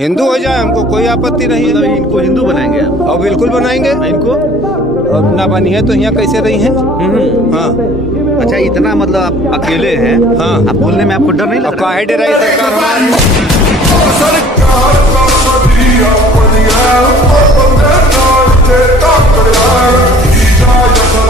हिंदू हो जाए हमको कोई आपत्ति नहीं। है मतलब इनको हिंदू बनाएँगे आप? और बिल्कुल बनाएँगे। हाँ, इनको? और ना बनी है तो यहाँ कैसे रही है? हम्म। हाँ। अच्छा इतना मतलब आप अकेले हैं हाँ। आप बोलने में आपको डर नहीं लग रहा? डराई सरकार